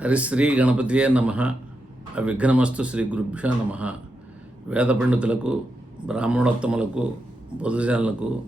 హరిశ్రీ గణపతియే నమ. విఘ్నమస్తు శ్రీ గురుభ్యో నమ. వేద పండితులకు బ్రాహ్మణోత్తములకు బుధజనులకు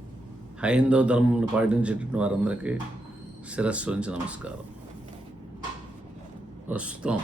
హైందవ ధర్మం పాటించేటువంటి వారందరికీ శిరస్సు వంచి నమస్కారం. ప్రస్తుతం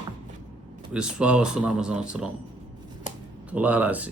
విశ్వావసునామ సంవత్సరం తులారాశి.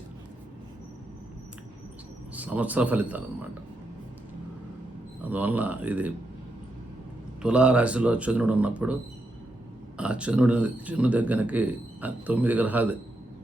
సంవత్సర ఫలితాలు అన్నమాట అందువల్ల ఇది తులారాశిలో చంద్రుడు ఉన్నప్పుడు ఆ చంద్రుడు చంద్రుడి దగ్గరికి ఆ తొమ్మిది గ్రహాలు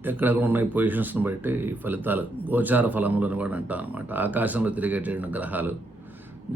ఎక్కడెక్కడ ఉన్నాయి పొజిషన్స్ని బట్టి ఈ ఫలితాలు. గోచార ఫలములను కూడా అంటాం అనమాట ఆకాశంలో తిరిగేటటువంటి గ్రహాలు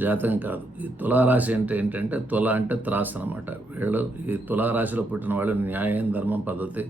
జాతకం కాదు. ఈ తులారాశి అంటే ఏంటంటే తుల అంటే త్రాసు అనమాట వీళ్ళు ఈ తులారాశిలో పుట్టిన వాళ్ళు న్యాయం ధర్మం పద్ధతి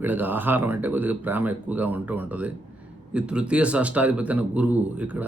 వీళ్ళకి ఆహారం అంటే కొద్దిగా ప్రేమ ఎక్కువగా ఉంటూ ఉంటుంది. ఈ తృతీయ షష్టాధిపతి అయిన గురువు ఇక్కడ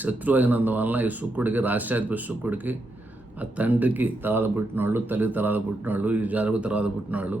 శత్రువు అయినందువలన ఈ శుక్రుడికి రాశ్యాధిపతి శుక్రుడికి ఆ తండ్రికి తర్వాత పుట్టిన వాళ్ళు తల్లి తర్వాత పుట్టిన వాళ్ళు ఈ జాతకు తర్వాత పుట్టిన వాళ్ళు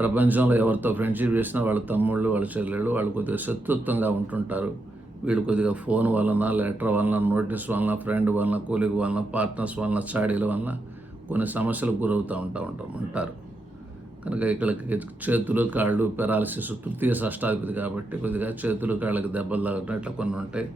ప్రపంచంలో ఎవరితో ఫ్రెండ్షిప్ చేసినా వాళ్ళ తమ్ముళ్ళు వాళ్ళ చెల్లెళ్ళు వాళ్ళు కొద్దిగా శత్రుత్వంగా ఉంటుంటారు. వీళ్ళు కొద్దిగా ఫోన్ వలన లెటర్ వలన నోటీస్ వలన ఫ్రెండ్ వలన కూలింగ్ వలన పార్ట్నర్స్ వలన చాడీల వలన కొన్ని సమస్యలకు గురవుతూ ఉంటా ఉంటాం ఉంటారు. కనుక ఇక్కడ చేతులు కాళ్ళు పెరాలసిస్ తృతీయ షష్టాధిపతి కాబట్టి కొద్దిగా చేతులు కాళ్ళకి దెబ్బలు తగ్గట్టు ఇట్లా కొన్ని ఉంటాయి.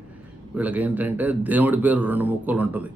వీళ్ళకి ఏంటంటే దేవుడి పేరు రెండు ముక్కలు ఉంటుంది.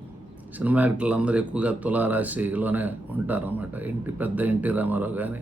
సినిమా యాక్టర్లు అందరూ ఎక్కువగా తులారాశిలోనే ఉంటారన్నమాట. ఇంటి పెద్ద ఎన్టీ రామారావు కానీ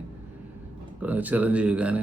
చిరంజీవి కానీ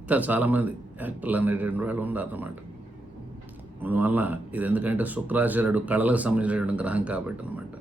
ఇంకా చాలామంది యాక్టర్లు అనేటువంటి వాళ్ళు ఉన్నారన్నమాట. అందువల్ల ఇది ఎందుకంటే శుక్రాచార్యుడు కళలకు సంబంధించినటువంటి గ్రహం కాబట్టి అనమాట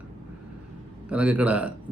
కనుక ఇక్కడ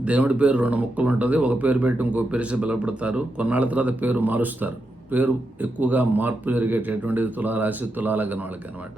దేవుడి పేరు రెండు ముక్కలు ఉంటుంది. ఒక పేరు పెట్టి ఇంకో పేరు పిలవబడతారు కొన్నాళ్ళ తర్వాత పేరు మారుస్తారు. పేరు ఎక్కువగా మార్పు జరిగేటటువంటిది తులారాశి తులాలగన వాళ్ళకి అనమాట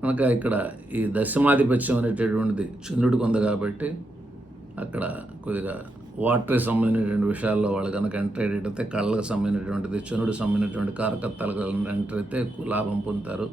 కనుక ఇక్కడ ఈ దశమాధిపత్యం అనేటటువంటిది చంద్రుడికి ఉంది కాబట్టి అక్కడ కొద్దిగా వాటర్కి సంబంధించినటువంటి విషయాల్లో వాళ్ళు కనుక ఎంటర్ అయ్యేటైతే కళ్ళకు సంబంధించినటువంటిది చనుడు సంబంధించినటువంటి కారకత్తాలకు ఎంటర్ అయితే లాభం పొందుతారు.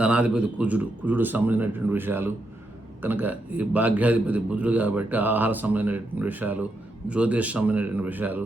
ధనాధిపతి కుజుడు కుజుడు సంబంధించినటువంటి విషయాలు కనుక ఈ భాగ్యాధిపతి బుధుడు కాబట్టి ఆహార సంబంధించినటువంటి విషయాలు జ్యోతిష్ సంబంధించినటువంటి విషయాలు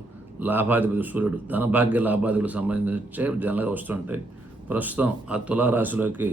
లాభాధిపతి సూర్యుడు ధనభాగ్య లాభాధిపతులకు సంబంధించే జనలుగా వస్తుంటాయి. ప్రస్తుతం ఆ తులారాశిలోకి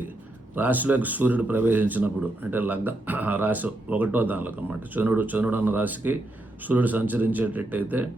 రాశిలోకి సూర్యుడు ప్రవేశించినప్పుడు అంటే లగ్న ఆ రాశి ఒకటో దానిలోకి అన్నమాట. చనుడు చనుడు అన్న రాశికి సూర్యుడు సంచరించేటట్టయితే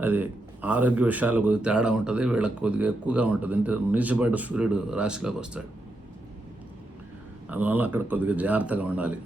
అది ఆరోగ్య విషయాలు కొద్దిగా తేడా ఉంటుంది వీళ్ళకి కొద్దిగా ఎక్కువగా ఉంటుంది. అంటే నీచబడ్డ సూర్యుడు రాశిలోకి వస్తాడు. అందువల్ల అక్కడ కొద్దిగా జాగ్రత్తగా ఉండాలి.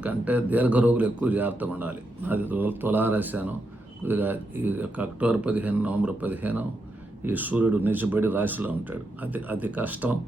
కంటే దీర్ఘ రోగులు ఎక్కువ జాగ్రత్తగా ఉండాలి. అది తుల- తులారాశాను కొద్దిగా ఈ యొక్క అక్టోబర్ పదిహేను నవంబర్ పదిహేను ఈ సూర్యుడు నీచబడి రాశిలో ఉంటాడు. అతి అతి కష్టం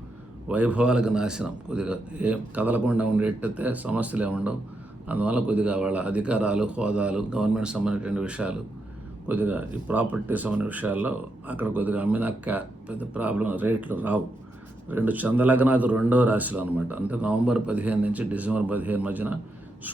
వైభవాలకు నాశనం. కొద్దిగా ఏం కదలకుండా ఉండేటైతే సమస్యలు ఉండవు. అందువల్ల కొద్దిగా వాళ్ళ అధికారాలు హోదాలు గవర్నమెంట్ సంబంధించిన విషయాలు కొద్దిగా ఈ ప్రాపర్టీ సంబంధించిన విషయాల్లో అక్కడ కొద్దిగా అమ్మినాక పెద్ద ప్రాబ్లం రేట్లు రావు. రెండు చంద్రలగ్నాథు రెండో రాశిలో అనమాట అంటే నవంబర్ పదిహేను నుంచి డిసెంబర్ పదిహేను మధ్యన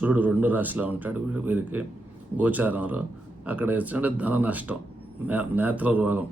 సూర్యుడు రెండో రాశిలో ఉంటాడు వీరికి గోచారంలో. అక్కడ ఏంటంటే ధన నష్టం నే- నేత్ర రోగం.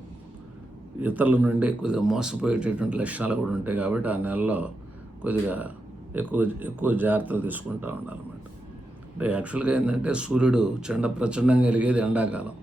ఇతరుల నుండి కొద్దిగా మోసపోయేటటువంటి లక్షణాలు కూడా ఉంటాయి కాబట్టి ఆ నెలలో కొద్దిగా ఎక్కువ ఎక్కువ జాగ్రత్తలు తీసుకుంటూ ఉండాలన్నమాట. అంటే యాక్చువల్గా ఏంటంటే సూర్యుడు చెండ ప్రచండంగా వెలిగేది ఎండాకాలం.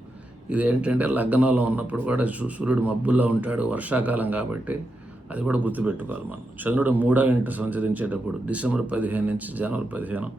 ఇది ఏంటంటే లగ్నంలో ఉన్నప్పుడు కూడా సూర్యుడు మబ్బుల్లో ఉంటాడు వర్షాకాలం కాబట్టి అది కూడా గుర్తుపెట్టుకోవాలి మనం. చంద్రుడు మూడో ఇంట సంచరించేటప్పుడు డిసెంబర్ పదిహేను నుంచి జనవరి పదిహేను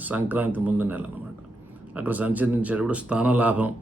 సంక్రాంతి ముందు నెల అనమాట అక్కడ సంచరించేటప్పుడు స్థానలాభం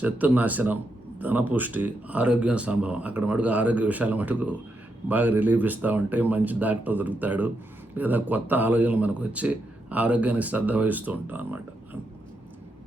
శత్రు నాశనం ధనపుష్టి ఆరోగ్యం సంభవం. అక్కడ మటుకు ఆరోగ్య విషయాల మటుకు బాగా రిలీఫ్ ఇస్తూ ఉంటే మంచి డాక్టర్ దొరుకుతాడు. లేదా కొత్త ఆలోచనలు మనకు వచ్చి ఆరోగ్యానికి శ్రద్ధ వహిస్తూ ఉంటాం అనమాట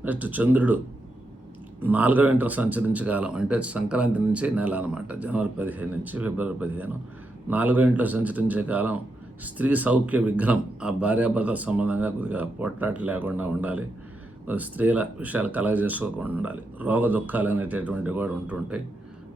నెక్స్ట్ చంద్రుడు. నాలుగవ ఇంటర్ సంచరించే కాలం అంటే సంక్రాంతి నుంచి నెల అనమాట జనవరి పదిహేను నుంచి ఫిబ్రవరి పదిహేను. నాలుగో ఇంట్లో సంచరించే కాలం స్త్రీ సౌఖ్య విఘ్నం ఆ భార్యాభర్త సంబంధంగా కొద్దిగా పోట్లాట లేకుండా ఉండాలి. స్త్రీల విషయాలు కలగజేసుకోకుండా ఉండాలి రోగ దుఃఖాలు అనేటటువంటివి కూడా ఉంటుంటాయి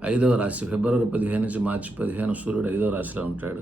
ఐదవ రాశి ఫిబ్రవరి పదిహేను నుంచి మార్చి పదిహేను సూర్యుడు ఐదవ రాశిలో ఉంటాడు.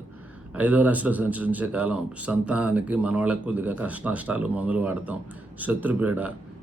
ఐదవ రాశిలో సంచరించే కాలం సంతానానికి మనవాళ్ళకు కొద్దిగా కష్టనష్టాలు మందులు వాడతాం శత్రుపీడ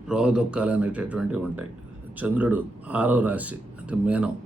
రోగ దుఃఖాలు అనేటటువంటివి ఉంటాయి. చంద్రుడు ఆరో రాశి అంటే మీనం.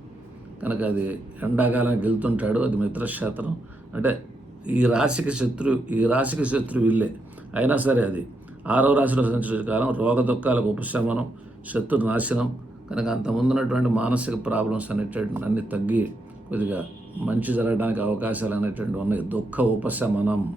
కనుక అది ఎండాకాలానికి వెళ్తుంటాడు అది మిత్రక్షేత్రం. అంటే ఈ రాశికి శత్రు ఈ రాశికి శత్రువు ఇల్లే. అయినా సరే అది ఆరో రాశిలో సంచరించే కాలం రోగ దుఃఖాలకు ఉపశమనం శత్రు నాశనం. కనుక అంత ముందున్నటువంటి మానసిక ప్రాబ్లమ్స్ అనేటువంటి అన్ని తగ్గి కొద్దిగా మంచి జరగడానికి అవకాశాలు అనేటువంటి ఉన్నాయి. దుఃఖ ఉపశమనం.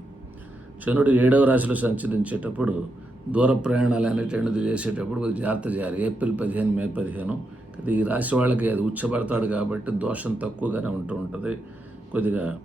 చంద్రుడు ఏడవ రాశిలో సంచరించేటప్పుడు దూర ప్రయాణాలు అనేటువంటిది చేసేటప్పుడు కొద్దిగా జాగ్రత్త చేయాలి. ఏప్రిల్ పదిహేను మే పదిహేను. అది ఈ రాశి వాళ్ళకి అది ఉచ్చపడతాడు కాబట్టి దోషం తక్కువగానే ఉంటూ ఉంటుంది. కొద్దిగా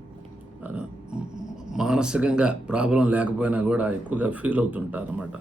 మానసికంగా ప్రాబ్లం లేకపోయినా కూడా ఎక్కువగా ఫీల్ అవుతుంటారు అనమాట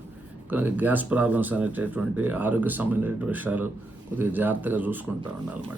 కనుక గ్యాస్ ప్రాబ్లమ్స్ అనేటటువంటి ఆరోగ్య సంబంధించిన విషయాలు కొద్దిగా జాగ్రత్తగా చూసుకుంటూ ఉండాలన్నమాట.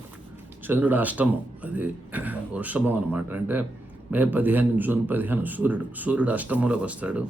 చంద్రుడు అష్టమం అది వృషభం అనమాట అంటే మే పదిహేను జూన్ పదిహేను సూర్యుడు సూర్యుడు అష్టమంలోకి వస్తాడు.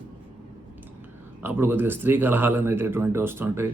అప్పుడు కొద్దిగా స్త్రీ కలహాలు అనేటటువంటి వస్తుంటాయి.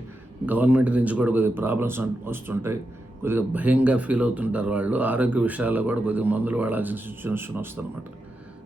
గవర్నమెంట్ నుంచి కూడా కొద్దిగా ప్రాబ్లమ్స్ వస్తుంటాయి. కొద్దిగా భయంగా ఫీల్ అవుతుంటారు వాళ్ళు. ఆరోగ్య విషయాల్లో కూడా కొద్దిగా మందులు వాడాల్సిన సిచ్యువేషన్ వస్తుందన్నమాట.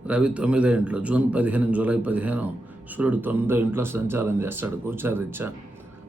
రవి తొమ్మిదో ఇంట్లో జూన్ పదిహేను జూలై పదిహేను సూర్యుడు తొమ్మిదో ఇంట్లో సంచారం చేస్తాడు గోచారీత్యా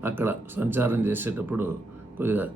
అక్కడ సంచారం చేసేటప్పుడు కొద్దిగా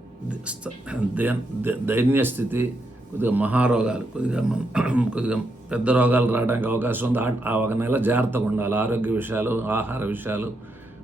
ది- దైన్య స్థితి కొద్దిగా మహారోగాలు కొద్దిగా కొద్దిగా పెద్ద రోగాలు రావడానికి అవకాశం ఉంది. ఆ- ఆ ఒక నెల జాగ్రత్తగా ఉండాలి. ఆరోగ్య విషయాలు ఆహార విషయాలు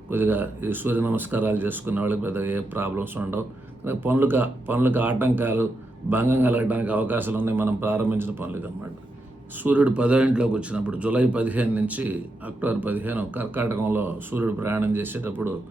కొద్దిగా ఈ సూర్య నమస్కారాలు చేసుకునే వాళ్ళకి పెద్దగా ఏ ప్రాబ్లమ్స్ ఉండవు. పనులకు పనులకు ఆటంకాలు భంగం కలగడానికి అవకాశాలు ఉన్నాయి. మనం ప్రారంభించిన పనులకు అన్నమాట. సూర్యుడు పదో ఇంట్లోకి వచ్చినప్పుడు జూలై పదిహేను నుంచి అక్టోబర్ పదిహేను కర్కాటకంలో సూర్యుడు ప్రయాణం చేసేటప్పుడు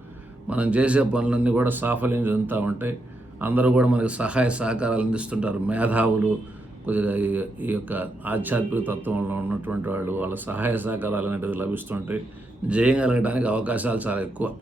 మనం చేసే పనులన్నీ కూడా సాఫల్యం చెందుతూ ఉంటాయి. అందరూ కూడా మనకి సహాయ సహకారాలు అందిస్తుంటారు. మేధావులు కొద్దిగా ఈ ఈ యొక్క ఆధ్యాత్మిక తత్వంలో ఉన్నటువంటి వాళ్ళు వాళ్ళ సహాయ సహకారాలు అనేటివి లభిస్తుంటాయి జయం కలగడానికి అవకాశాలు చాలా ఎక్కువ.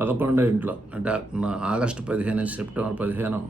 పదకొండో ఇంట్లో అంటే నా ఆగస్టు పదిహేను సెప్టెంబర్ పదిహేను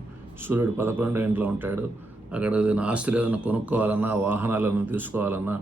సూర్యుడు పదకొండో ఇంట్లో ఉంటాడు. అక్కడ ఏదైనా ఆస్తులు ఏదైనా కొనుక్కోవాలన్నా వాహనాలను తీసుకోవాలన్నా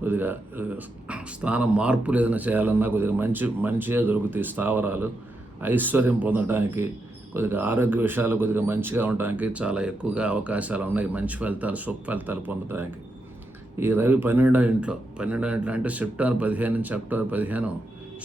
కొద్దిగా స్థానం మార్పులు ఏదైనా చేయాలన్నా కొద్దిగా మంచి మంచిగా దొరుకుతాయి స్థావరాలు. ఐశ్వర్యం పొందడానికి కొద్దిగా ఆరోగ్య విషయాలు కొద్దిగా మంచిగా ఉండడానికి చాలా ఎక్కువగా అవకాశాలు ఉన్నాయి. మంచి ఫలితాలు శుభ ఫలితాలు పొందడానికి ఈ రవి పన్నెండో ఇంట్లో పన్నెండో ఇంట్లో అంటే సెప్టెంబర్ పదిహేను నుంచి అక్టోబర్ పదిహేను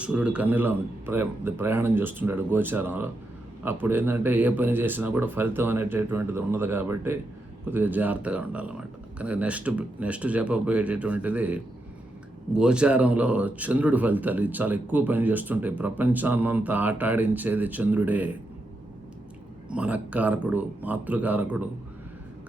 సూర్యుడు కన్నులో ప్రయా ప్రయాణం చేస్తుంటాడు గోచారంలో. అప్పుడు ఏంటంటే ఏ పని చేసినా కూడా ఫలితం అనేటటువంటిది ఉన్నది కాబట్టి కొద్దిగా జాగ్రత్తగా ఉండాలన్నమాట. కనుక నెక్స్ట్ నెక్స్ట్ చెప్పబోయేటటువంటిది గోచారంలో చంద్రుడి ఫలితాలు. ఇది చాలా ఎక్కువ పని చేస్తుంటాయి. ప్రపంచాన్నంతా ఆటాడించేది చంద్రుడే. మనకారకుడు మాతృకారకుడు.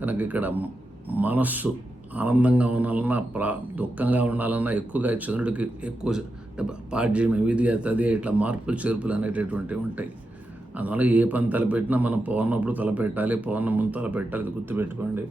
కనుక ఇక్కడ మనస్సు ఆనందంగా ఉండాలన్నా ప్రా దుఃఖంగా ఉండాలన్నా ఎక్కువగా చంద్రుడికి ఎక్కువ పాడ్యం విధి తది ఇట్లా మార్పులు చేర్పులు అనేటటువంటివి ఉంటాయి. అందువల్ల ఏ పని తలపెట్టినా మనం పౌర్ణప్పుడు తలపెట్టాలి పౌర్ణం ముందు తలపెట్టాలి ఇది గుర్తుపెట్టుకోండి.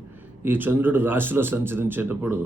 ఈ చంద్రుడు రాశిలో సంచరించేటప్పుడు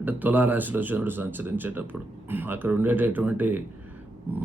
అంటే తులారాశిలో చంద్రుడు సంచరించేటప్పుడు అక్కడ ఉండేటటువంటి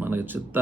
మనకి చిత్త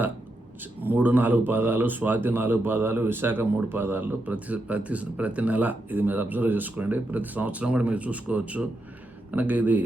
మూడు నాలుగు పాదాలు స్వాతి నాలుగు పాదాలు విశాఖ మూడు పాదాలు ప్రతి ప్రతి ప్రతి నెల ఇది మీరు అబ్జర్వ్ చేసుకోండి. ప్రతి సంవత్సరం కూడా మీరు చూసుకోవచ్చు. కనుక ఇది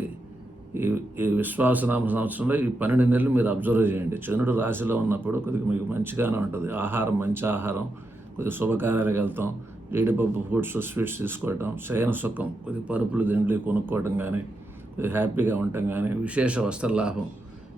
ఈ ఈ విశ్వాసనామ సంవత్సరంలో ఈ పన్నెండు నెలలు మీరు అబ్జర్వ్ చేయండి. చంద్రుడు రాశిలో ఉన్నప్పుడు కొద్దిగా మీకు మంచిగానే ఉంటుంది. ఆహారం మంచి ఆహారం కొద్దిగా శుభకార్యాలకు వెళ్తాం. జీడిపప్పు ఫుడ్స్ స్వీట్స్ తీసుకోవటం శయన సుఖం కొద్దిగా పరుపులు దిండ్లు కొనుక్కోవటం కానీ కొద్దిగా హ్యాపీగా ఉండటం కానీ విశేష వస్త్ర లాభం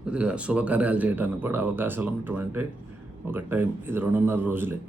కొద్దిగా శుభకార్యాలు చేయడానికి కూడా అవకాశాలు ఉన్నటువంటి ఒక టైం. ఇది రెండున్నర రోజులే.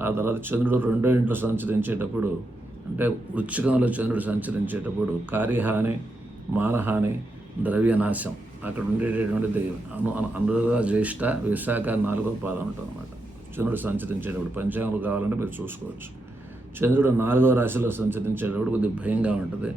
ఆ తర్వాత చంద్రుడు రెండో ఇంట్లో సంచరించేటప్పుడు అంటే వృచ్చికంలో చంద్రుడు సంచరించేటప్పుడు కార్యహాని మానహాని ద్రవ్యనాశం. అక్కడ ఉండేటటువంటిది అను అను- అనురాధ జ్యేష్ఠ విశాఖ నాలుగో పాదం ఉంటుంది అనమాట చంద్రుడు సంచరించేటప్పుడు పంచాంగం కావాలంటే మీరు చూసుకోవచ్చు. చంద్రుడు నాలుగో రాశిలో సంచరించేటప్పుడు కొద్దిగా భయంగా ఉంటుంది.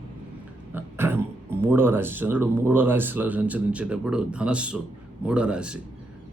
మూడవ రాశి. చంద్రుడు మూడో రాశిలో సంచరించేటప్పుడు ధనస్సు మూడో రాశి.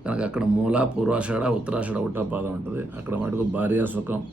కనుక అక్కడ మూల పూర్వాషాఢ ఉత్తరాషాఢ ఒకటో పాదం ఉంటుంది. అక్కడ మటుకు భార్య సుఖం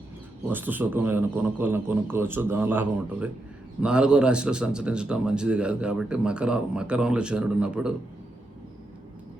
వస్తు సుఖం ఏమైనా కొనుక్కోవాలని కొనుక్కోవచ్చు. ధనలాభం ఉంటుంది. నాలుగో రాశిలో సంచరించడం మంచిది కాదు కాబట్టి మకర మకరంలో చంద్రుడున్నప్పుడు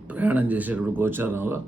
ప్రయాణం చేసేటప్పుడు గోచారంలో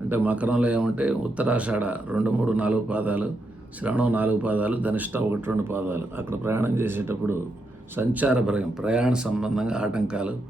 అంటే మకరంలో ఏమంటే ఉత్తరాషాఢ రెండు మూడు నాలుగు పాదాలు శ్రవణం నాలుగు పాదాలు ధనిష్ట ఒకటి రెండు పాదాలు. అక్కడ ప్రయాణం చేసేటప్పుడు సంచార భయం ప్రయాణ సంబంధంగా ఆటంకాలు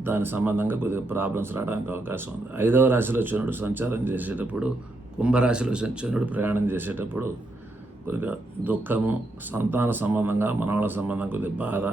దాని సంబంధంగా కొద్దిగా ప్రాబ్లమ్స్ రావడానికి అవకాశం ఉంది. ఐదవ రాశిలో చంద్రుడు సంచారం చేసేటప్పుడు కుంభరాశిలో చంద్రుడు ప్రయాణం చేసేటప్పుడు కొద్దిగా దుఃఖము సంతాన సంబంధంగా మనవల సంబంధం కొద్దిగా బాధ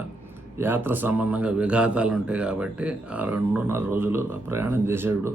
యాత్ర సంబంధంగా విఘాతాలు ఉంటాయి కాబట్టి ఆ రెండున్నర రోజులు ఆ ప్రయాణం చేసేటప్పుడు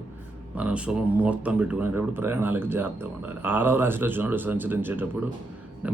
మనం శుభ ముహూర్తం పెట్టుకునేటప్పుడు ప్రయాణాలకు జాగ్రత్తగా ఉండాలి. ఆరవ రాశిలో చంద్రుడు సంచరించేటప్పుడు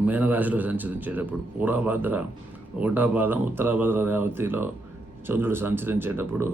మీనరాశిలో సంచరించేటప్పుడు పూర్వభద్ర ఒకటో పాదం ఉత్తరాభద్ర రేవతిలో చంద్రుడు సంచరించేటప్పుడు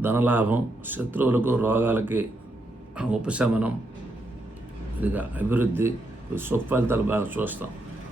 ధనలాభం శత్రువులకు రోగాలకి ఉపశమనం ఇదిగా అభివృద్ధి సుఖఫలితాలు బాగా చూస్తాం.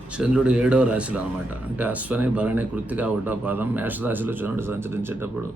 చంద్రుడు ఏడవ రాశిలో అనమాట అంటే అశ్వని భరణి కృత్తిక ఒకటో పాదం మేషరాశిలో చంద్రుడు సంచరించేటప్పుడు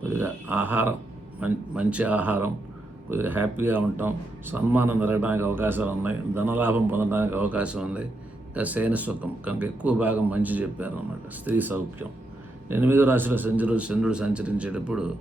కొద్దిగా ఆహారం మం- మంచి ఆహారం కొద్దిగా హ్యాపీగా ఉంటాం. సన్మానం జరగడానికి అవకాశాలు ఉన్నాయి. ధనలాభం పొందడానికి అవకాశం ఉంది. ఇంకా శయన సుఖం కనుక ఎక్కువ భాగం మంచి చెప్పారు అనమాట స్త్రీ సౌఖ్యం. ఎనిమిదో రాశిలో చంద్రుడు చంద్రుడు సంచరించేటప్పుడు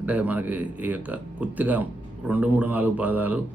అంటే మనకి ఈ యొక్క కుర్తిగా రెండు మూడు నాలుగు పాదాలు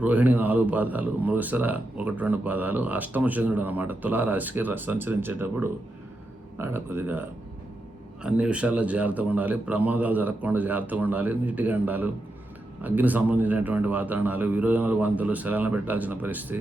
రోహిణి నాలుగు పాదాలు మృగశిర ఒకటి రెండు పాదాలు అష్టమ చంద్రుడు అనమాట తులారాశికి ర- సంచరించేటప్పుడు ఆడ కొద్దిగా అన్ని విషయాల్లో జాగ్రత్తగా ఉండాలి. ప్రమాదాలు జరగకుండా జాగ్రత్తగా ఉండాలి. నీటిగా ఉండాలి అగ్ని సంబంధించినటువంటి వాతావరణాలు విరోజనాలు వాంతులు శరాలను పెట్టాల్సిన పరిస్థితి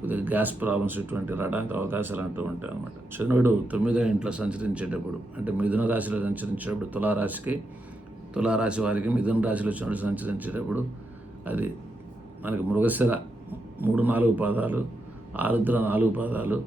కొద్దిగా గ్యాస్ ప్రాబ్లమ్స్ ఇటువంటి రావడానికి అవకాశాలు అంటూ ఉంటాయి అనమాట చంద్రుడు తొమ్మిదో ఇంట్లో సంచరించేటప్పుడు అంటే మిథున రాశిలో సంచరించేటప్పుడు తులారాశికి తులారాశి వారికి మిథున రాశిలో చంద్రుడు సంచరించేటప్పుడు అది మనకి మృగశిర మూడు నాలుగు పాదాలు ఆరుద్ర నాలుగు పాదాలు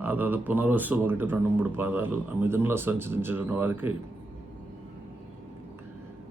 ఆ తర్వాత పునర్వసు ఒకటి రెండు మూడు పాదాలు ఆ మిథునలో సంచరించిన వారికి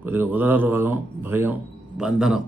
కొద్దిగా ఉదర రోగం భయం బంధనం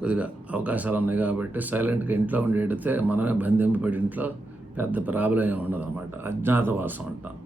కొద్దిగా అవకాశాలు ఉన్నాయి కాబట్టి సైలెంట్గా ఇంట్లో ఉండి ఎడితే మనమే బంధింపబడి ఇంట్లో పెద్ద ప్రాబ్లం ఏమి ఉండదు అనమాట అజ్ఞాతవాసం అంటాం.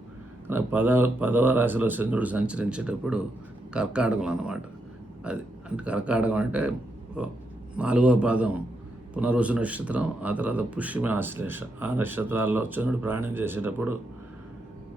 కానీ పదవ పదవ రాశిలో చంద్రుడు సంచరించేటప్పుడు కర్కాటకం అనమాట అది అంటే కర్కాటకం అంటే నాలుగవ పాదం పునర్వసు నక్షత్రం ఆ తర్వాత పుష్యమి ఆశ్లేష. ఆ నక్షత్రాల్లో చంద్రుడు ప్రయాణం చేసేటప్పుడు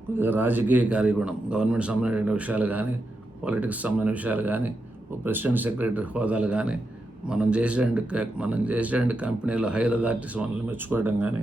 కొద్దిగా రాజకీయ కార్యగుణం గవర్నమెంట్ సంబంధించిన విషయాలు కానీ పాలిటిక్స్ సంబంధించిన విషయాలు కానీ ఓ ప్రెసిడెంట్ సెక్రటరీ హోదాలు కానీ మనం చేసేటువంటి మనం చేసేటువంటి కంపెనీలో హైర్ అథారిటీస్ మనల్ని మెచ్చుకోవడం కానీ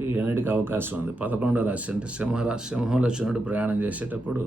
ఈ ఎన్నిటికీ అవకాశం ఉంది. పదకొండో రాశి అంటే సింహరా సింహంలో చంద్రుడు ప్రయాణం చేసేటప్పుడు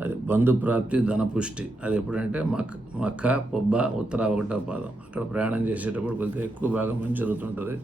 అది బంధుప్రాప్తి ధనపుష్టి అది ఎప్పుడంటే మక్ మక్క పొబ్బ ఉత్తర ఒకటో పాదం. అక్కడ ప్రయాణం చేసేటప్పుడు కొద్దిగా ఎక్కువ భాగం మంచి జరుగుతుంటుంది.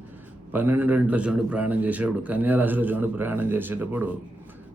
పన్నెండు ఇంట్లో ప్రయాణం చేసేటప్పుడు కన్యారాశిలో చూడండి ప్రయాణం చేసేటప్పుడు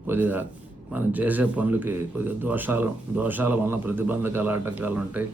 కొద్దిగా మనం చేసే పనులకి కొద్దిగా దోషాలు దోషాల వలన ప్రతిబంధకాలు ఆటంకాలు ఉంటాయి.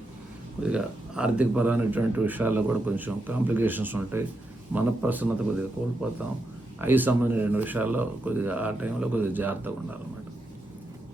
కొద్దిగా ఆర్థికపరమైనటువంటి విషయాల్లో కూడా కొంచెం కాంప్లికేషన్స్ ఉంటాయి. మన ప్రసన్నత కొద్దిగా కోల్పోతాం. అవి సంబంధించిన విషయాల్లో కొద్దిగా ఆ టైంలో కొద్దిగా జాగ్రత్తగా ఉండాలన్నమాట.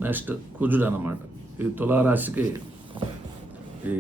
నెక్స్ట్ కుజుడు అనమాట ఈ తులారాశికి ఈ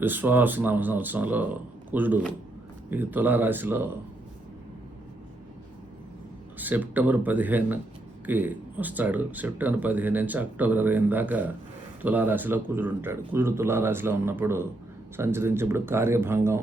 విశ్వాసనామ సంవత్సరంలో కుజుడు ఈ తులారాశిలో సెప్టెంబర్ పదిహేనుకి వస్తాడు. సెప్టెంబర్ పదిహేను నుంచి అక్టోబర్ ఇరవై దాకా తులారాశిలో కుజుడు ఉంటాడు. కుజుడు తులారాశిలో ఉన్నప్పుడు సంచరించేప్పుడు కార్యభంగం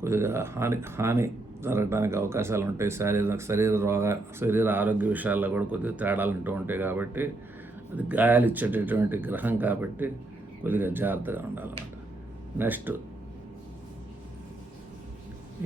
కొద్దిగా హాని హాని జరగడానికి అవకాశాలు ఉంటాయి శారీరక శరీర రోగ శరీర ఆరోగ్య విషయాల్లో కూడా కొద్దిగా తేడాలు ఉంటూ ఉంటాయి కాబట్టి అది గాయాలు ఇచ్చేటటువంటి గ్రహం కాబట్టి కొద్దిగా జాగ్రత్తగా ఉండాలన్నమాట. నెక్స్ట్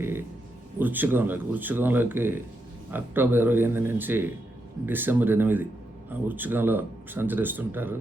ఈ వృచ్చికంలోకి వృచ్చికంలోకి అక్టోబర్ ఇరవై ఎనిమిది నుంచి డిసెంబర్ ఎనిమిది ఆ వృశ్చికంలో సంచరిస్తుంటారు.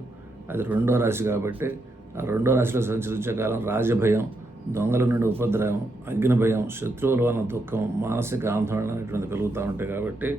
అది రెండో రాశి కాబట్టి ఆ రెండో రాశిలో సంచరించే కాలం రాజభయం. దొంగల నుండి ఉపద్రవం అగ్ని భయం శత్రువుల వలన దుఃఖం మానసిక ఆందోళన అనేటువంటి కలుగుతూ ఉంటాయి కాబట్టి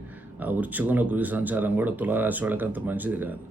ఆ వృక్షకంలో గురి సంచారం కూడా తులారాశి వాళ్ళకి అంత మంచిది కాదు.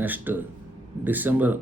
నెక్స్ట్ డిసెంబర్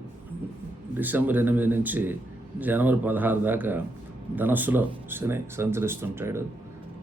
డిసెంబర్ ఎనిమిది నుంచి జనవరి పదహారు దాకా ధనస్సులో శని సంచరిస్తుంటాడు.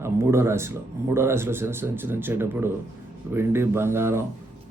ఆ మూడో రాశిలో మూడో రాశిలో శని సంచరించేటప్పుడు వెండి బంగారం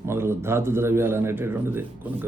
మొదలగు ధాతు ద్రవ్యాలు అనేటటువంటిది కొనుక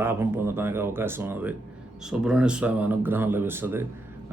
లాభం పొందడానికి అవకాశం ఉన్నది. సుబ్రహ్మణ్య స్వామి అనుగ్రహం లభిస్తుంది.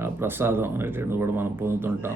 ఆ ప్రసాదం అనేటువంటిది కూడా మనం పొందుతుంటాం.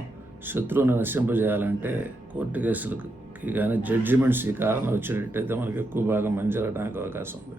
శత్రువుని నశింపజేయాలంటే కోర్టు కేసులకి కానీ జడ్జిమెంట్స్ ఈ కారణం వచ్చినట్టయితే మనకి ఎక్కువ భాగం మంజరడానికి అవకాశం ఉంది.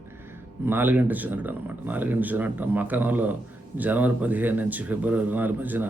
నాలుగంట చంద్రుడు అనమాట నాలుగంట చంద్రుడు. మకరంలో జనవరి పదిహేను నుంచి ఫిబ్రవరి నాలుగు మధ్యన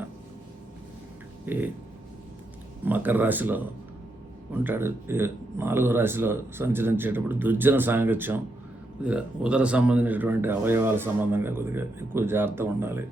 ఈ మకర రాశిలో ఉంటాడు. ఈ నాలుగో రాశిలో సంచరించేటప్పుడు దుర్జన సాంగత్యం ఉదర సంబంధించినటువంటి అవయవాల సంబంధంగా కొద్దిగా ఎక్కువ జాగ్రత్తగా ఉండాలి.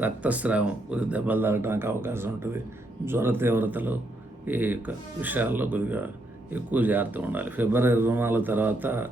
రక్తస్రావం కొద్దిగా దెబ్బలు తాగడానికి అవకాశం ఉంటుంది. జ్వర తీవ్రతలు ఈ యొక్క విషయాల్లో కొద్దిగా ఎక్కువ జాగ్రత్తగా ఉండాలి. ఫిబ్రవరి ఇరవై నాలుగు తర్వాత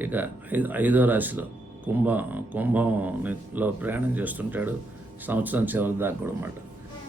ఇక ఐదు ఐదో రాశిలో కుంభ కుంభంలో ప్రయాణం చేస్తుంటాడు. సంవత్సరం చివరి దాకా కూడా అన్నమాట.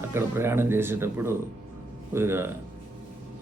అక్కడ ప్రయాణం చేసేటప్పుడు కొద్దిగా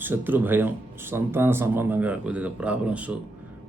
శత్రు భయం సంతాన సంబంధంగా కొద్దిగా ప్రాబ్లమ్స్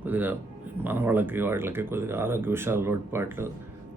కొద్దిగా మన వాళ్ళకి వాళ్ళకి కొద్దిగా ఆరోగ్య విషయాలు లోటుపాట్లు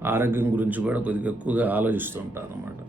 ఆరోగ్యం గురించి కూడా కొద్దిగా ఎక్కువగా ఆలోచిస్తూ ఉంటారు అనమాట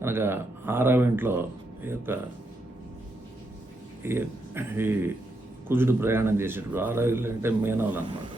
కనుక ఆరవ ఇంట్లో ఈ యొక్క ఈ ఈ కుజుడు ప్రయాణం చేసేటప్పుడు ఆరోగ్యం అంటే మీనవులు అనమాట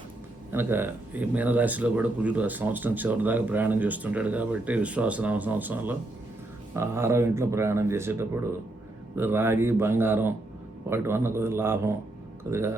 కనుక ఈ మీనరాశిలో కూడా కుజుడు ఆ సంవత్సరం చివరి దాకా ప్రయాణం చేస్తుంటాడు కాబట్టి విశ్వాసనామ సంవత్సరంలో ఆరవ ఆరో ఇంట్లో ప్రయాణం చేసేటప్పుడు రాగి బంగారం వాటి వల్ల కొద్దిగా లాభం కొద్దిగా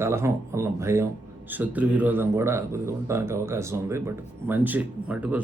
కలహం వలన భయం శత్రు విరోధం కూడా కొద్దిగా ఉండడానికి అవకాశం ఉంది. బట్ మంచి మటుకు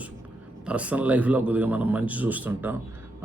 పర్సనల్ లైఫ్లో కొద్దిగా మనం మంచి చూస్తుంటాం.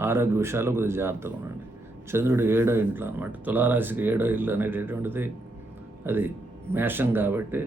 ఆరోగ్య విషయాల్లో కొద్దిగా జాగ్రత్తగా ఉండండి. చంద్రుడు ఏడో ఇంట్లో అనమాట తులారాశికి ఏడో ఇల్లు అనేటటువంటిది అది మేషం కాబట్టి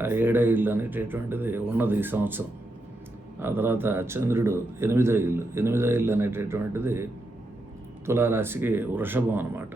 ఆ ఏడో ఇల్లు అనేటటువంటిది ఉన్నది ఈ సంవత్సరం. ఆ తర్వాత చంద్రుడు ఎనిమిదో ఇల్లు. ఎనిమిదో ఇల్లు అనేటటువంటిది తులారాశికి వృషభం అనమాట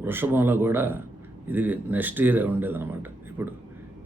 వృషభంలో కూడా ఇది నెక్స్ట్ ఇయర్ ఉండేదన్నమాట. ఇప్పుడు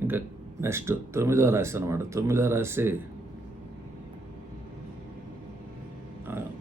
ఇంకా నెక్స్ట్ తొమ్మిదో రాశి అనమాట తొమ్మిదో రాశి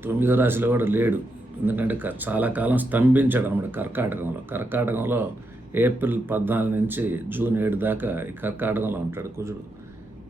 తొమ్మిదో రాశిలో కూడా లేడు. ఎందుకంటే క- చాలా కాలం స్తంభించాడు అనమాట కర్కాటకంలో. కర్కాటకంలో ఏప్రిల్ పద్నాలుగు నుంచి జూన్ ఏడు దాకా ఈ కర్కాటకంలో ఉంటాడు కుజుడు.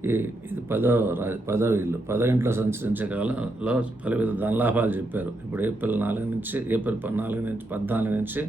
ఈ ఇది పదో రా పదో ఇల్లు. పదో ఇంట్లో సంచరించే కాలంలో పలువిధ ధనలాభాలు చెప్పారు. ఇప్పుడు ఏప్రిల్ నాలుగు నుంచి ఏప్రిల్ పద్నాలుగు నుంచి పద్నాలుగు నుంచి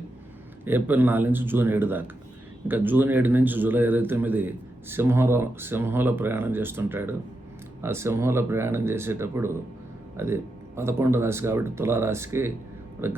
ఏప్రిల్ నాలుగు నుంచి జూన్ ఏడు దాకా. ఇంకా జూన్ ఏడు నుంచి జూలై ఇరవై తొమ్మిది సింహంలో సింహంలో ప్రయాణం చేస్తుంటాడు. ఆ సింహంలో ప్రయాణం చేసేటప్పుడు అది పదకొండు రాశి కాబట్టి తులారాశికి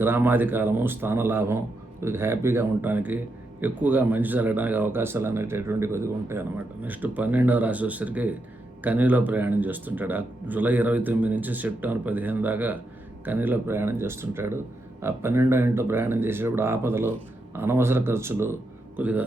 గ్రామాధికారము స్థానలాభం కొద్దిగా హ్యాపీగా ఉండటానికి ఎక్కువగా మంచి జరగడానికి అవకాశాలు అనేటటువంటి కొద్దిగా ఉంటాయి అన్నమాట. నెక్స్ట్ పన్నెండవ రాశి వచ్చేసరికి కనీలో ప్రయాణం చేస్తుంటాడు. ఆ జూలై ఇరవై తొమ్మిది నుంచి సెప్టెంబర్ పదిహేను దాకా కనీలో ప్రయాణం చేస్తుంటాడు. ఆ పన్నెండో ఇంట్లో ప్రయాణం చేసేటప్పుడు ఆపదలో అనవసర ఖర్చులు కొద్దిగా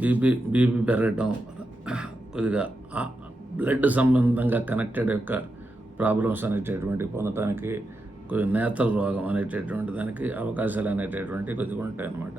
బీపీ బీపీ పెరగటం కొద్దిగా బ్లడ్ సంబంధంగా కనెక్టెడ్ యొక్క ప్రాబ్లమ్స్ అనేటటువంటి పొందటానికి కొద్దిగా నేతల రోగం అనేటటువంటి దానికి అవకాశాలు అనేటటువంటి కొద్దిగా ఉంటాయన్నమాట.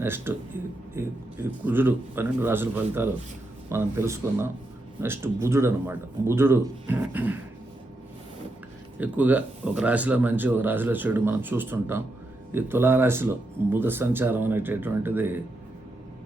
నెక్స్ట్ ఈ కుజుడు పన్నెండు రాసుల ఫలితాలు మనం తెలుసుకుందాం. నెక్స్ట్ బుధుడు అనమాట బుధుడు ఎక్కువగా ఒక రాశిలో మంచి ఒక రాశిలో చెడు మనం చూస్తుంటాం. ఈ తులారాశిలో బుధ సంచారం అనేటటువంటిది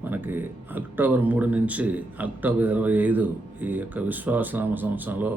మనకి అక్టోబర్ మూడు నుంచి అక్టోబర్ ఇరవై ఐదు ఈ యొక్క విశ్వాసనామ సంవత్సరంలో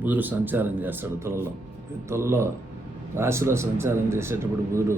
బుధుడు సంచారం చేస్తాడు తులలో. ఈ తులలో రాశిలో సంచారం చేసేటప్పుడు బుధుడు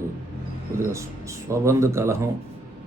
కొద్దిగా స్వబంధు కలహం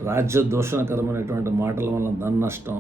రాజ్య దూషణకరమైనటువంటి మాటల వల్ల ధన నష్టం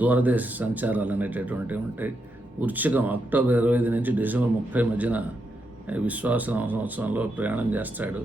దూరదేశ సంచారాలు అనేటటువంటివి ఉంటాయి. వృచ్చికం అక్టోబర్ ఇరవై ఐదు నుంచి డిసెంబర్ ముప్పై మధ్యన విశ్వాసనామ సంవత్సరంలో ప్రయాణం చేస్తాడు.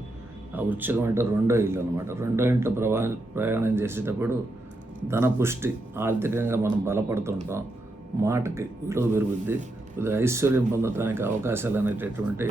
ఆ వృక్షకం అంటే రెండో ఇల్లు అనమాట రెండో ఇంట్లో ప్రవా ప్రయాణం చేసేటప్పుడు ధన పుష్టి ఆర్థికంగా మనం బలపడుతుంటాం. మాటకి విలువ పెరుగుద్ది. కొద్దిగా ఐశ్వర్యం పొందడానికి అవకాశాలు అనేటటువంటి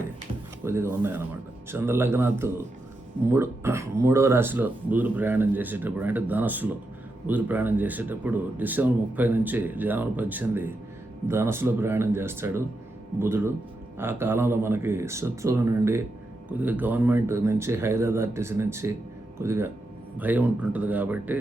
కొద్దిగా ఉన్నాయన్నమాట. చంద్రలగ్నాథ్ మూడు మూడవ రాశిలో బుధుడు ప్రయాణం చేసేటప్పుడు అంటే ధనస్సులో బుధుడు ప్రయాణం చేసేటప్పుడు డిసెంబర్ ముప్పై నుంచి జనవరి పద్దెనిమిది ధనస్సులో ప్రయాణం చేస్తాడు బుధుడు. ఆ కాలంలో మనకి శత్రువుల నుండి కొద్దిగా గవర్నమెంట్ నుంచి హైర్ అథారిటీస్ నుంచి కొద్దిగా భయం ఉంటుంటుంది కాబట్టి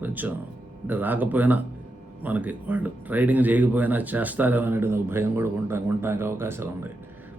కొంచెం అంటే రాకపోయినా మనకి వాళ్ళు ట్రైడింగ్ చేయకపోయినా చేస్తారేమో అనేది ఒక భయం కూడా ఉంటా ఉండడానికి అవకాశాలు ఉన్నాయి.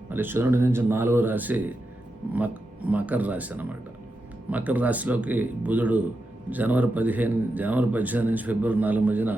మళ్ళీ చంద్రుడి నుంచి నాలుగో రాశి మక్ మకర రాశి అనమాట మకర రాశిలోకి బుధుడు జనవరి పదిహేను జనవరి పదిహేను నుంచి ఫిబ్రవరి నాలుగు మధ్యన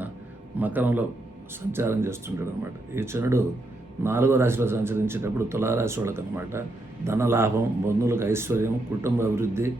మకరంలో సంచారం చేస్తుంటాడు అనమాట ఈ చంద్రుడు నాలుగో రాశిలో సంచరించేటప్పుడు తులారాశి వాళ్ళకి అనమాట ధనలాభం బంధువులకు ఐశ్వర్యం కుటుంబ అభివృద్ధి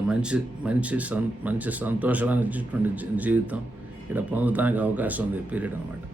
మంచి మంచి సం మంచి సంతోషమైనటువంటి జీవితం. ఇక్కడ పొందడానికి అవకాశం ఉంది పీరియడ్ అనమాట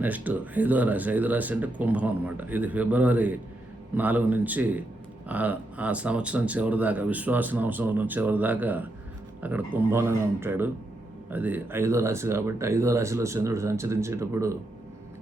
నెక్స్ట్ ఐదో రాశి ఐదో రాశి అంటే కుంభం అనమాట ఇది ఫిబ్రవరి నాలుగు నుంచి ఆ ఆ సంవత్సరం చివరి దాకా విశ్వాసనామ సంవత్సరం చివరి దాకా అక్కడ కుంభంలోనే ఉంటాడు. అది ఐదో రాశి కాబట్టి ఐదో రాశిలో చంద్రుడు సంచరించేటప్పుడు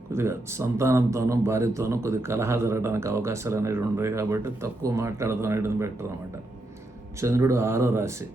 కొద్దిగా సంతానంతోనూ భార్యతోనూ కొద్దిగా కలహా జరగడానికి అవకాశాలు అనేవి ఉంటాయి కాబట్టి తక్కువ మాట్లాడదాం అనేది బెటర్ అనమాట చంద్రుడు ఆరో రాశి.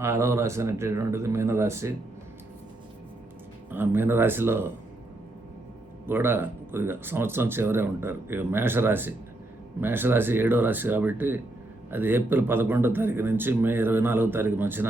ఆరో రాశి అనేటటువంటిది మీనరాశి. ఆ మీనరాశిలో కూడా కొద్దిగా సంవత్సరం చివరే ఉంటారు. ఇక మేషరాశి. మేషరాశి ఏడో రాశి కాబట్టి అది ఏప్రిల్ పదకొండో తారీఖు నుంచి మే ఇరవై నాలుగో తారీఖు మధ్యన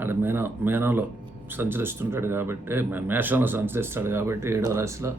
ఆడ మేన మేనంలో సంచరిస్తుంటాడు కాబట్టి మే- మేషంలో సంచరిస్తాడు కాబట్టి ఏడో రాశిలో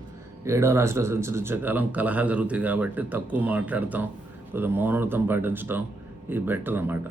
ఏడో రాశిలో సంచరించే కాలం కలహాలు జరుగుతాయి కాబట్టి తక్కువ మాట్లాడటం కొద్దిగా మౌనవ్రతం పాటించడం ఇది బెటర్ అన్నమాట.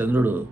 చంద్రుడు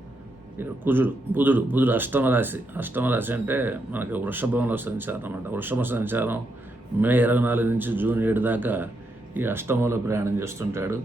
కుజుడు బుధుడు బుధుడు అష్టమ రాశి. అష్టమ రాశి అంటే మనకి వృషభంలో సంచారం అన్నమాట. వృషభ సంచారం మే ఇరవై నాలుగు నుంచి జూన్ ఏడు దాకా ఈ అష్టమంలో ప్రయాణం చేస్తుంటాడు.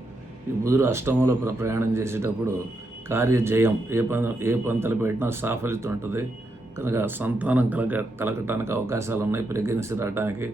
ఈ బుధుడు అష్టమంలో ప్ర- ప్రయాణం చేసేటప్పుడు కార్యజయం ఏ పని ఏ పంతలు పెట్టినా సాఫల్యత ఉంటుంది. కనుక సంతానం కలగ కలగటానికి అవకాశాలు ఉన్నాయి ప్రెగ్నెన్సీ రావడానికి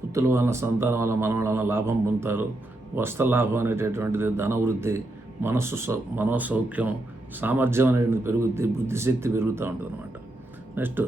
పుత్తుల వలన సంతానం వలన మనం వలన లాభం పొందుతారు. వస్త్ర లాభం అనేటటువంటిది ధన వృద్ధి మనస్సు సౌ మనోసౌఖ్యం సామర్థ్యం అనేది పెరుగుద్ది బుద్ధిశక్తి పెరుగుతూ ఉంటుంది అనమాట నెక్స్ట్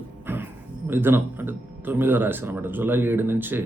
మిథునం అంటే తొమ్మిదో రాశి అనమాట జూలై ఏడు నుంచి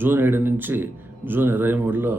జూన్ ఏడు నుంచి జూన్ ఇరవై మూడులో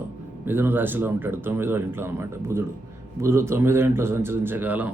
మిథున రాశిలో ఉంటాడు తొమ్మిదో ఇంట్లో అనమాట బుధుడు. బుధుడు తొమ్మిదో ఇంట్లో సంచరించే కాలం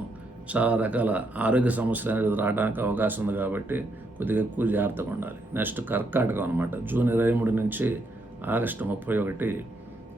చాలా రకాల ఆరోగ్య సమస్యలు అనేది రావడానికి అవకాశం ఉంది కాబట్టి కొద్దిగా ఎక్కువ జాగ్రత్తగా ఉండాలి. నెక్స్ట్ కర్కాటకం అనమాట జూన్ ఇరవై మూడు నుంచి ఆగస్టు ముప్పై ఒకటి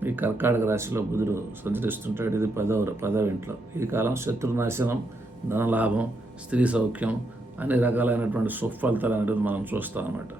ఈ కర్కాటక రాశిలో బుధుడు సంచరిస్తుంటాడు. ఇది పదవ పదవ ఇంట్లో. ఈ కాలం శత్రునాశనం ధనలాభం స్త్రీ సౌఖ్యం అన్ని రకాలైనటువంటి సుఫలితాలు అనేది మనం చూస్తాం అన్నమాట.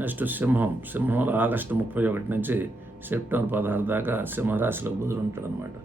నెక్స్ట్ సింహం. సింహంలో ఆగస్టు ముప్పై ఒకటి నుంచి సెప్టెంబర్ పదహారు దాకా సింహరాశిలో బుధుడు ఉంటాడు అనమాట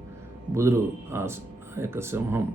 బుధుడు ఆ ఆ యొక్క సింహం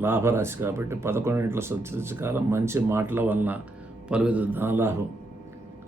లాభరాశి కాబట్టి పదకొండింట్లో సంచరించే కాలం మంచి మాటల వలన పలువిధ ధనలాభం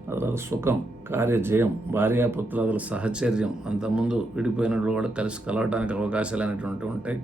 ఆ తర్వాత సుఖం కార్యజయం భార్యాపుత్రాదుల సహచర్యం అంతకుముందు విడిపోయినట్లు కూడా కలిసి కలవడానికి అవకాశాలు అనేటువంటి ఉంటాయి.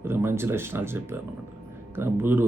కొన్ని మంచి లక్షణాలు చెప్పారు అనమాట కానీ బుధుడు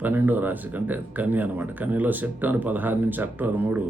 పన్నెండో రాశి అంటే కన్య అనమాట కన్యలో సెప్టెంబర్ పదహారు నుంచి అక్టోబర్ మూడు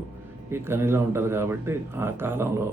ఈ కన్యలో ఉంటారు కాబట్టి ఆ కాలంలో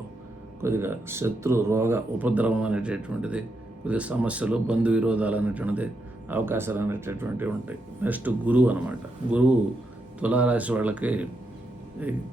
కొద్దిగా శత్రు రోగ ఉపద్రవం అనేటటువంటిది కొద్దిగా సమస్యలు బంధు విరోధాలు అనేటువంటిది అవకాశాలు అనేటటువంటివి ఉంటాయి. నెక్స్ట్ గురువు అనమాట గురువు తులారాశి వాళ్ళకి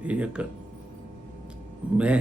ఈ- యొక్క మే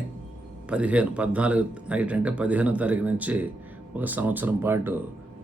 పదిహేను పద్నాలుగు నైట్ అంటే పదిహేనో తారీఖు నుంచి ఒక సంవత్సరం పాటు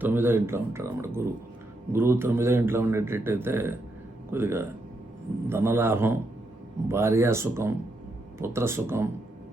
తొమ్మిదో ఇంట్లో ఉంటాడు అన్నమాట గురువు. గురువు తొమ్మిదో ఇంట్లో ఉండేటట్టయితే కొద్దిగా ధనలాభం భార్యా సుఖం పుత్ర సుఖం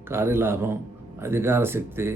కార్యలాభం అధికార శక్తి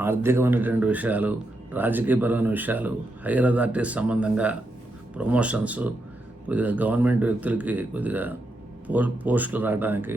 ఆర్థికమైనటువంటి విషయాలు రాజకీయపరమైన విషయాలు హైయర్ అథారిటీస్ సంబంధంగా ప్రమోషన్స్ కొద్దిగా గవర్నమెంట్ వ్యక్తులకి కొద్దిగా పో పోస్టులు రావడానికి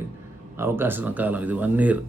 అవకాశం కాలం. ఇది వన్ ఇయర్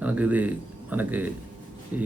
కనుక ఇది మనకి ఈ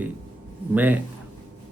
మే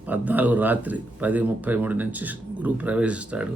పద్నాలుగు రాత్రి పది ముప్పై మూడు నుంచి గురువు ప్రవేశిస్తాడు.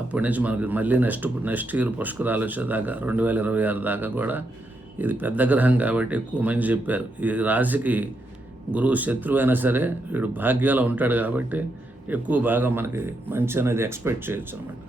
అప్పటి నుంచి మనకి మళ్ళీ నెక్స్ట్ నెక్స్ట్ ఇయర్ పుష్కరాలు వచ్చేదాకా రెండు వేల ఇరవై ఆరు దాకా కూడా ఇది పెద్ద గ్రహం కాబట్టి ఎక్కువ మంది చెప్పారు. ఈ రాశికి గురువు శత్రువు అయినా సరే వీడు భాగ్యాలో ఉంటాడు కాబట్టి ఎక్కువ బాగా మనకి మంచి అనేది ఎక్స్పెక్ట్ చేయొచ్చు అనమాట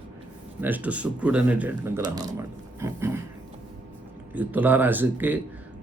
నెక్స్ట్ శుక్రుడు అనేటటువంటి గ్రహం అనమాట ఈ తులారాశికి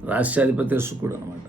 రాశ్యాధిపతి శుక్రుడు అనమాట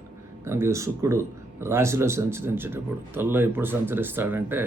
కనుక ఈ శుక్రుడు రాశిలో సంచరించేటప్పుడు తొలలో ఎప్పుడు సంచరిస్తాడంటే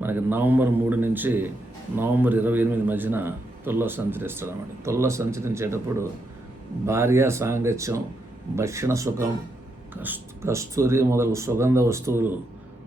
మనకి నవంబర్ మూడు నుంచి నవంబర్ ఇరవై ఎనిమిది మధ్యన తొల్లో సంచరిస్తాడు అనమాట తొల్లో సంచరించేటప్పుడు భార్య సాంగత్యం భక్షణ సుఖం కస్తూరి మొదలు సుగంధ వస్తువులు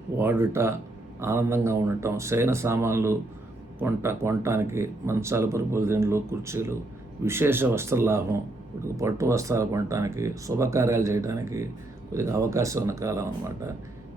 వాడుట ఆనందంగా ఉండటం శయన సామాన్లు కొంట కొనటానికి మంచాలు పరుపులు దిండ్లు కుర్చీలు విశేష వస్త్ర లాభం వీటికి పట్టు వస్త్రాలు కొనటానికి శుభకార్యాలు చేయడానికి కొద్దిగా అవకాశం ఉన్న కాలం అనమాట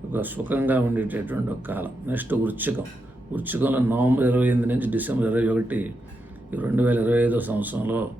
ఒక సుఖంగా ఉండేటటువంటి ఒక కాలం. నెక్స్ట్ వృచ్చికం. వృచ్చికంలో నవంబర్ ఇరవై ఎనిమిది నుంచి డిసెంబర్ ఇరవై ఒకటి ఈ రెండు వేల ఇరవై ఐదో సంవత్సరంలో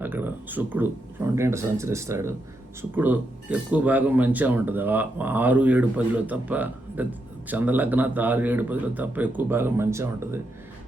అక్కడ శుక్రుడు రెండింటి సంచరిస్తాడు. శుక్రుడు ఎక్కువ భాగం మంచిగా ఉంటుంది. ఆరు ఏడు పదిలో తప్ప అంటే చంద్రలగ్నాథ్ ఆరు ఏడు పదిలో తప్ప ఎక్కువ భాగం మంచిగా ఉంటుంది.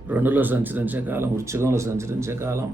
రెండులో సంచరించే కాలం వృచ్చికంలో సంచరించే కాలం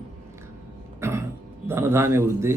ధనధాన్య వృద్ధి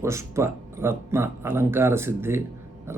పుష్ప రత్న అలంకార సిద్ధి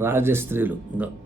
రాజస్త్రీలు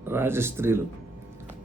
రాజస్త్రీలు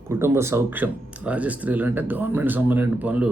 కుటుంబ సౌఖ్యం. రాజస్త్రీలు అంటే గవర్నమెంట్ సంబంధించిన పనులు.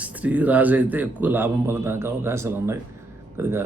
స్త్రీ రాజు అయితే ఎక్కువ లాభం పొందడానికి అవకాశాలు ఉన్నాయి. కొద్దిగా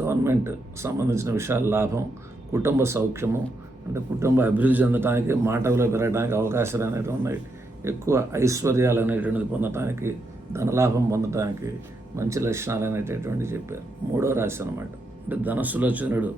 గవర్నమెంట్ సంబంధించిన విషయాలు లాభం కుటుంబ సౌఖ్యము అంటే కుటుంబ అభివృద్ధి చెందడానికి మాటలో పెరగడానికి అవకాశాలు అనేవి ఉన్నాయి. ఎక్కువ ఐశ్వర్యాలు అనేటువంటిది పొందడానికి ధనలాభం పొందడానికి మంచి లక్షణాలు అనేటటువంటివి చెప్పారు. మూడో రాశి అనమాట అంటే ధనసులోచనుడు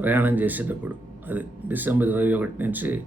ప్రయాణం చేసేటప్పుడు అది డిసెంబర్ ఇరవై ఒకటి నుంచి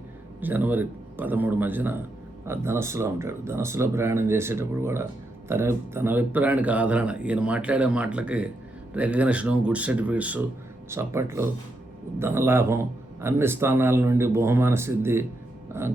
జనవరి పదమూడు మధ్యన ఆ ధనస్సులో ఉంటాడు. ధనస్సులో ప్రయాణం చేసేటప్పుడు కూడా తన తన అభిప్రాయానికి ఆదరణ. ఈయన మాట్లాడే మాటలకి రికగ్నిషను గుడ్ సర్టిఫికేట్స్ చప్పట్లు ధనలాభం అన్ని స్థానాల నుండి బహుమాన సిద్ధి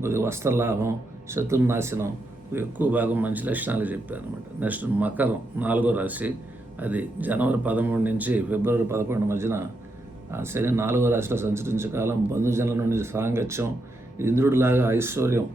కొద్ది కొద్దిగా వస్త్ర లాభం శత్రునాశనం ఎక్కువ భాగం మంచి లక్షణాలు చెప్పారు అనమాట నెక్స్ట్ మకరం నాలుగో రాశి. అది జనవరి పదమూడు నుంచి ఫిబ్రవరి పదకొండు మధ్యన శని నాలుగో రాశిలో సంచరించే కాలం బంధుజనుల నుండి సాంగత్యం ఇంద్రుడిలాగా ఐశ్వర్యం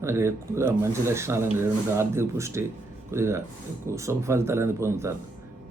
కనుక ఎక్కువగా మంచి లక్షణాలను ఆర్థిక పుష్టి కొద్దిగా ఎక్కువ శుభ ఫలితాలని పొందుతారు.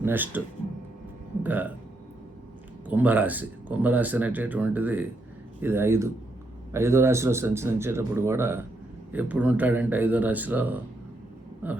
నెక్స్ట్ ఇంకా కుంభరాశి. కుంభరాశి అనేటటువంటిది ఇది ఐదు. ఐదో రాశిలో సంచరించేటప్పుడు కూడా ఎప్పుడు ఉంటాడంటే ఐదో రాశిలో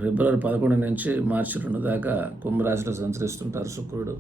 ఫిబ్రవరి పదకొండు నుంచి మార్చి రెండు దాకా కుంభరాశిలో సంచరిస్తుంటారు శుక్రుడు.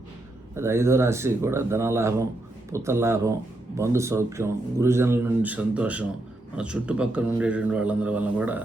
అది ఐదో రాశి కూడా ధనలాభం పుత్రలాభం బంధు సౌఖ్యం గురుజనుల నుండి సంతోషం మన చుట్టుపక్కల ఉండేటువంటి వాళ్ళందరి వలన కూడా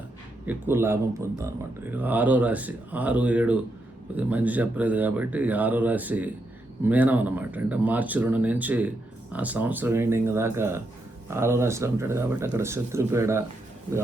ఎక్కువ లాభం పొందుతాం అనమాట ఆరో రాశి ఆరు ఏడు మంచి చెప్పలేదు కాబట్టి ఆరో రాశి మేనం అనమాట అంటే మార్చి రెండు నుంచి ఆ సంవత్సరం ఎండింగ్ దాకా ఆరో రాశిలో ఉంటాడు కాబట్టి అక్కడ శత్రుపేడ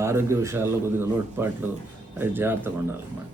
ఆరోగ్య విషయాల్లో కొద్దిగా లోటుపాట్లు అవి జాగ్రత్తగా ఉండాలన్నమాట.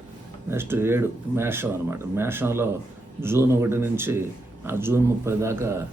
నెక్స్ట్ ఏడు మేషం అనమాట మేషంలో జూన్ ఒకటి నుంచి ఆ జూన్ ముప్పై దాకా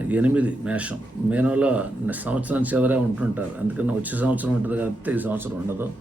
ఎనిమిది మేషం. మేనంలో సంవత్సరం చివరే ఉంటుంటారు. అందుకని వచ్చే సంవత్సరం ఉంటుంది కాబట్టి ఈ సంవత్సరం ఉండదు.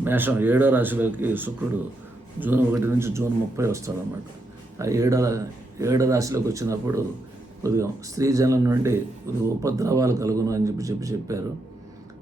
మేషం ఏడో రాశిలోకి శుక్రుడు జూన్ ఒకటి నుంచి జూన్ ముప్పై వస్తాడనమాట ఆ ఏడో ఏడో రాశిలోకి వచ్చినప్పుడు కొద్దిగా స్త్రీ జనం నుండి కొద్దిగా ఉపద్రవాలు కలుగును అని చెప్పి చెప్పి చెప్పారు.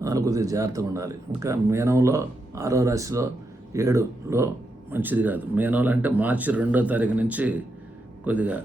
అందులో కొద్దిగా జాగ్రత్తగా ఉండాలి. ఇంకా మీనంలో ఆరో రాశిలో ఏడులో మంచిది కాదు. మీనంలో అంటే మార్చి రెండో తారీఖు నుంచి కొద్దిగా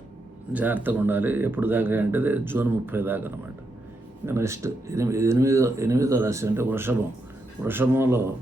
జాగ్రత్తగా ఉండాలి. ఎప్పుడు దాకా అంటే జూన్ ముప్పై దాకా అనమాట ఇంకా నెక్స్ట్ ఎనిమిది ఎనిమిదో ఎనిమిదో రాశి అంటే వృషభం. వృషభంలో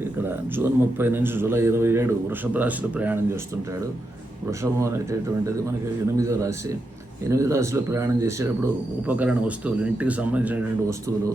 ఇక్కడ జూన్ ముప్పై నుంచి జూలై ఇరవై ఏడు వృషభ రాశిలో ప్రయాణం చేస్తుంటాడు. వృషభం అనేటటువంటిది మనకి ఎనిమిదో రాశి. ఎనిమిదో రాశిలో ప్రయాణం చేసేటప్పుడు ఉపకరణ వస్తువులు ఇంటికి సంబంధించినటువంటి వస్తువులు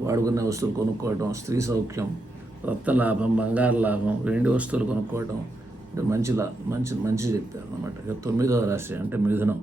వాడుకునే వస్తువులు కొనుక్కోవటం స్త్రీ సౌఖ్యం రక్త లాభం బంగారు లాభం వెండి వస్తువులు కొనుక్కోవటం. అంటే మంచి లా మంచి మంచి చెప్పారు అనమాట ఇక తొమ్మిదవ రాశి అంటే మిథునం.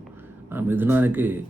ఆ మిథునానికి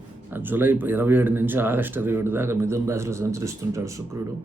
జూలై ఇరవై ఏడు నుంచి ఆగస్టు ఇరవై ఏడు దాకా మిథున రాశిలో సంచరిస్తుంటాడు శుక్రుడు.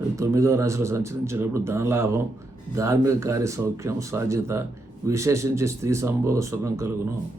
అది తొమ్మిదవ రాశిలో సంచరించేటప్పుడు ధనలాభం ధార్మిక కార్య సౌఖ్యం సాధ్యత విశేషించి స్త్రీ సంభోగ సుఖం కలుగును.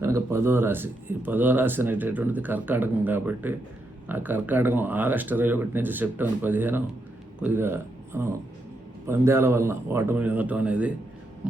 కనుక పదవ రాశి. ఈ పదవ రాశి అనేటటువంటిది కర్కాటకం కాబట్టి ఆ కర్కాటకం ఆగస్టు ఇరవై ఒకటి నుంచి సెప్టెంబర్ పదిహేను కొద్దిగా మనం పందాల వలన ఓటమి చెందటం అనేది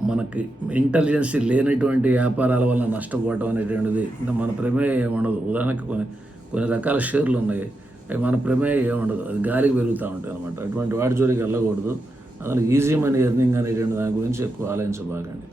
మనకి ఇంటెలిజెన్సీ లేనటువంటి వ్యాపారాల వలన నష్టపోవటం అనేటువంటిది ఇంకా మన ప్రమేయం ఏమి ఉండదు. ఉదాహరణకి కొన్ని కొన్ని రకాల షేర్లు ఉన్నాయి. అవి మన ప్రమేయం ఏమి ఉండదు. అది గాలికి పెరుగుతూ ఉంటాయి అనమాట అటువంటి వాటి జోలికి వెళ్ళకూడదు. అసలు ఈజీ మనీ ఎర్నింగ్ అనేటువంటి దాని గురించి ఎక్కువ ఆలోచించబాకండి.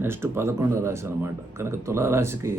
నెక్స్ట్ పదకొండవ రాశి అనమాట కనుక తులారాశికి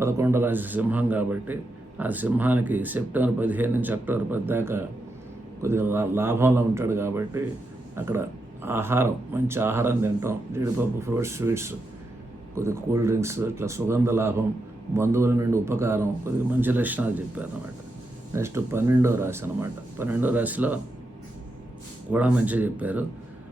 పదకొండవ రాశి సింహం కాబట్టి ఆ సింహానికి సెప్టెంబర్ పదిహేను నుంచి అక్టోబర్ పది దాకా కొద్దిగా లా- లాభంలో ఉంటాడు కాబట్టి అక్కడ ఆహారం మంచి ఆహారం తింటాం. జీడిపప్పు ఫ్రూట్స్ స్వీట్స్ కొద్దిగా కూల్ డ్రింక్స్ ఇట్లా సుగంధ లాభం బంధువుల నుండి ఉపకారం కొద్దిగా మంచి లక్షణాలు చెప్పారు అనమాట నెక్స్ట్ పన్నెండో రాశి అనమాట పన్నెండో రాశిలో కూడా మంచిగా చెప్పారు.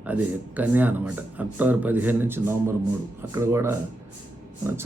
అది కన్యా అనమాట. అక్టోబర్ పదిహేను నుంచి నవంబర్ మూడు. అక్కడ కూడా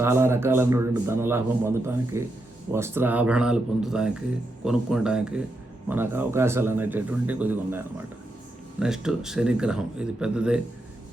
చాలా రకాలైనటువంటి ధనలాభం పొందటానికి వస్త్ర ఆభరణాలు పొందడానికి కొనుక్కోవడానికి మనకు అవకాశాలు అనేటటువంటి కొద్దిగా ఉన్నాయన్నమాట. నెక్స్ట్ శనిగ్రహం. ఇది పెద్దదే.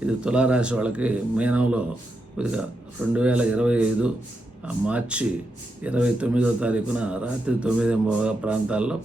ఇది తులారాశి వాళ్ళకి మీనంలో కొద్దిగా రెండు వేల ఇరవై ఐదు మార్చి ఇరవై తొమ్మిదో తారీఖున రాత్రి తొమ్మిది ప్రాంతాల్లో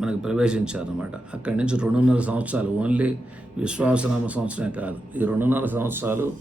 మనకి ప్రవేశించారనమాట అక్కడి నుంచి రెండున్నర సంవత్సరాలు ఓన్లీ విశ్వాసనామ సంవత్సరమే కాదు. ఈ రెండున్నర సంవత్సరాలు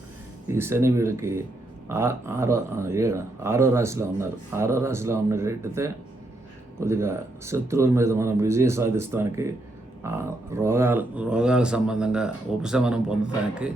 ఈ శని వీడికి ఆ- ఆరో ఏ- ఆరో రాశిలో ఉన్నారు. ఆరో రాశిలో ఉన్నట్టయితే కొద్దిగా శత్రువుల మీద మనం విజయం సాధిస్తానికి రోగాలు రోగాల సంబంధంగా ఉపశమనం పొందడానికి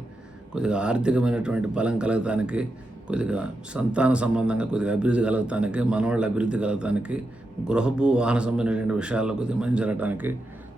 కొద్దిగా ఆర్థికమైనటువంటి బలం కలగటానికి కొద్దిగా సంతాన సంబంధంగా కొద్దిగా అభివృద్ధి కలగటానికి మనవాళ్ళ అభివృద్ధి కలగటానికి గృహభూ వాహన సంబంధించిన విషయాల్లో కొద్దిగా మంచి జరగడానికి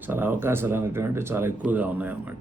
చాలా అవకాశాలు అనేటువంటి చాలా ఎక్కువగా ఉన్నాయన్నమాట.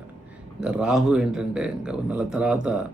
ఇంకా రాహు ఏంటంటే ఇంకా నెల తర్వాత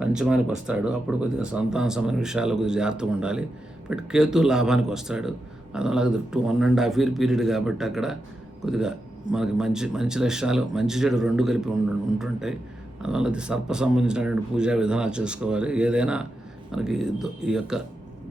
పంచమానికి వస్తాడు. అప్పుడు కొద్దిగా సంతాన సంబంధించిన విషయాల్లో కొద్దిగా జాగ్రత్తగా ఉండాలి. బట్ కేతు లాభానికి వస్తాడు. అందువల్ల two one and half year period కాబట్టి అక్కడ కొద్దిగా మనకి మంచి మంచి లక్ష్యాలు మంచి చెడు రెండు కలిపి ఉండు- ఉంటుంటాయి. అందువల్ల అది సర్ప సంబంధించినటువంటి పూజా విధానాలు చేసుకోవాలి. ఏదైనా మనకి ఈ యొక్క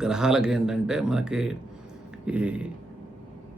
గ్రహాలకి ఏంటంటే మనకి ఈ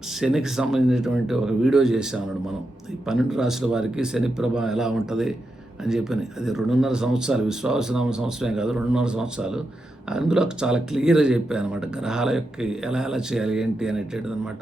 శనికి సంబంధించినటువంటి ఒక వీడియో చేసామన్నాడు మనం. ఈ పన్నెండు రాశుల వారికి శని ప్రభావం ఎలా ఉంటుంది అని చెప్పని. అది రెండున్నర సంవత్సరాలు విశ్వాసనామ సంవత్సరమే కాదు రెండున్నర సంవత్సరాలు. అందులో చాలా క్లియర్గా చెప్పాను అనమాట గ్రహాల యొక్క ఎలా ఎలా చేయాలి ఏంటి అనేటది అనమాట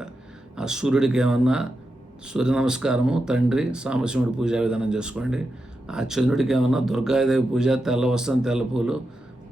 ఆ సూర్యుడికి ఏమన్నా సూర్య నమస్కారము తండ్రి సాంబశివుడి పూజా విధానం చేసుకోండి. ఆ చంద్రుడికి ఏమన్నా దుర్గాదేవి పూజ తెల్ల వస్త్రం తెల్ల పూలు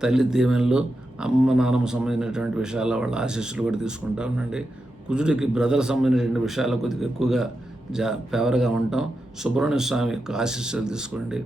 తల్లి దీవెనలు అమ్మ నాన్నమ్మ సంబంధించినటువంటి విషయాల్లో వాళ్ళ ఆశీస్సులు కూడా తీసుకుంటా ఉండండి. కుజుడికి బ్రదర్ సంబంధించినటువంటి విషయాల్లో కొద్దిగా ఎక్కువగా జా ఫేవర్గా ఉంటాం. సుబ్రహ్మణ్య స్వామి యొక్క ఆశీస్సులు తీసుకోండి.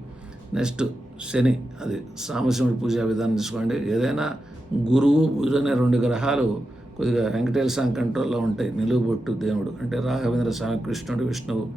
నెక్స్ట్ శని అది సామశివుడి పూజా విధానం తీసుకోండి. ఏదైనా గురువు బుధుడు అనే రెండు గ్రహాలు కొద్దిగా వెంకటేశ్వర స్వామి కంట్రోల్లో ఉంటాయి. నిలువుబొట్టు దేవుడు అంటే రాఘవేంద్ర స్వామి కృష్ణుడు విష్ణువు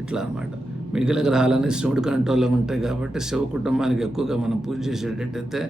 ఇట్లా అనమాట మిగిలిన గ్రహాలన్నీ శివుడి కంట్రోల్లో ఉంటాయి కాబట్టి శివ కుటుంబానికి ఎక్కువగా మనం పూజ చేసేటట్టయితే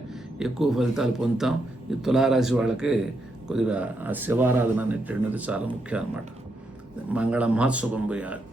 ఎక్కువ ఫలితాలు పొందుతాం. ఈ తులారాశి వాళ్ళకి కొద్దిగా ఆ శివారాధన అనేటువంటిది చాలా ముఖ్యం అన్నమాట. మంగళ మహోత్సవం పోయాలి.